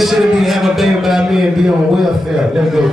shit and be have a baby by me and be on welfare. Let's go.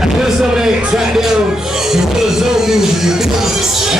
I feel some of that goddamn feel soul music, you feel me?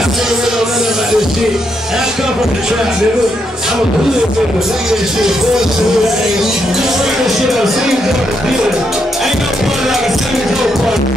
I'm thinking real run about this shit. I come from the trap, nigga. I'm a hood nigga. Look at that shit. Boys to hood ass. Just bring this shit up. See you doing the. Ain't no fun like a joke party.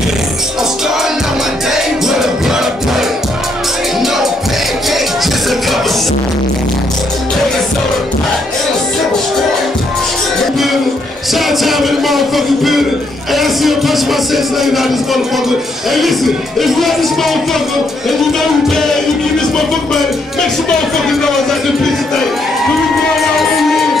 Of my sex ladies out this motherfucker. Hey, listen, if you at this motherfucker and you know you bad, you give this motherfucker money, make some motherfucking noise like the bitch. When we going out over here,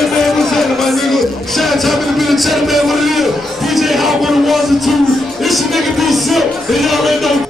ain't man, what's happening, my nigga? Shot time in the building, tell the man what it is. DJ Hot with the ones and twos. This your nigga D Silk, and y'all ain't know.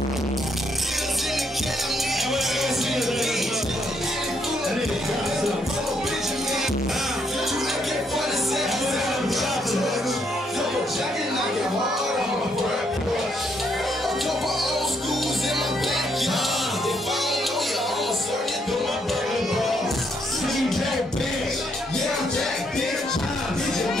Time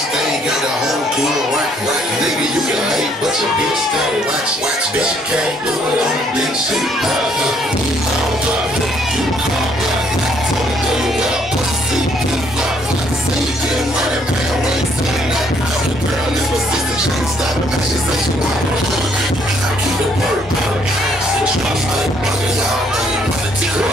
The stage, got the whole crew rockin'. Nigga, you can hate, but your bitch steady watchin'. Bitch, you can't do it on the big shit. We all rock it. You call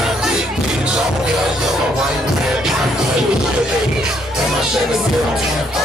All all. All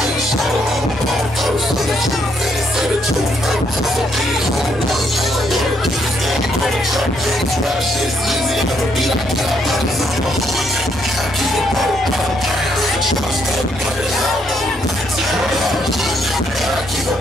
all show. I'm on first. So the truth is, keep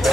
it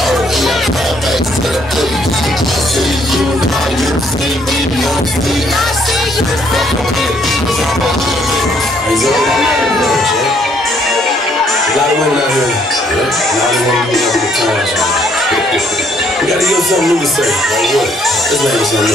We gotta give something new to say. Let's make it something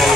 else.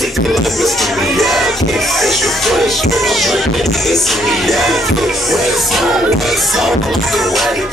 Like a teriyaki, extra fresh, I'm drinking, it's teriyaki. Wax on, wax off, like a wacky.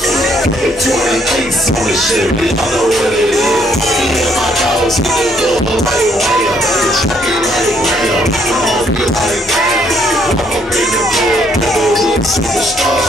28 on the shit, I know what it is. Me my dogs, we can go like wham. Chucking like wham, come on, feel like damn. I'm a big boy, never look superstar.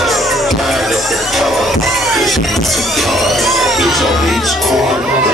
Line up the car, cause you too hard. Bitch on each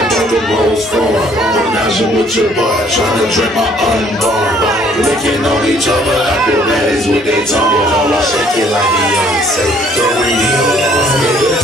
like the rose. Organizing with your boy, trying to drink my unborn. Licking on each other, acrobatics with their tongue. Shake it like Beyonce. The radio,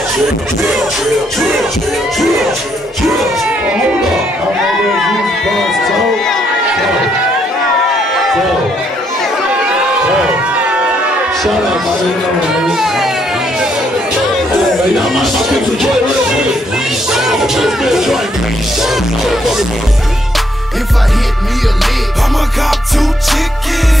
If I hit me a lick, I'ma cop two chickens.